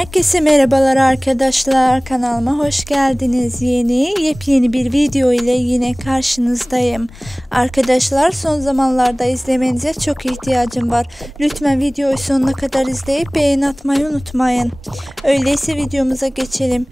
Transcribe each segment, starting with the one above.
Herkese merhabalar arkadaşlar. Kanalıma hoş geldiniz. Yeni yepyeni bir video ile yine karşınızdayım. Arkadaşlar son zamanlarda izlemenize çok ihtiyacım var. Lütfen videoyu sonuna kadar izleyip beğeni atmayı unutmayın. Öyleyse videomuza geçelim.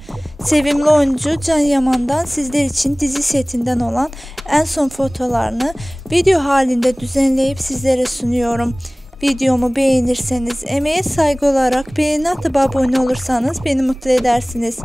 Sevimli oyuncu Can Yaman'dan sizler için dizi setinden olan en son fotolarını video halinde düzenleyip sizlere sunuyorum Videomu beğenirseniz, emeğe saygı olarak beğeni atıp abone olursanız beni mutlu edersiniz.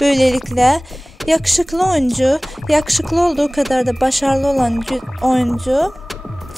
Böylelikle yakışıklı oyuncu, yakışıklı olduğu kadar da başarılı olan oyuncu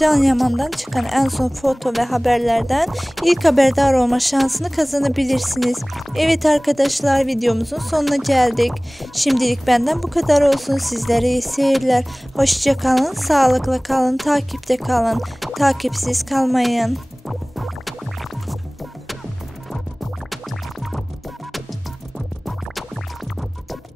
Can Yaman'dan çıkan en son foto ve haberlerden ilk haberdar olma şansını kazanabilirsiniz. Evet arkadaşlar videomuzun sonuna geldik. Şimdilik benden bu kadar olsun. Sizlere iyi seyirler. Hoşçakalın, sağlıkla kalın, takipte kalın. Takipsiz kalmayın.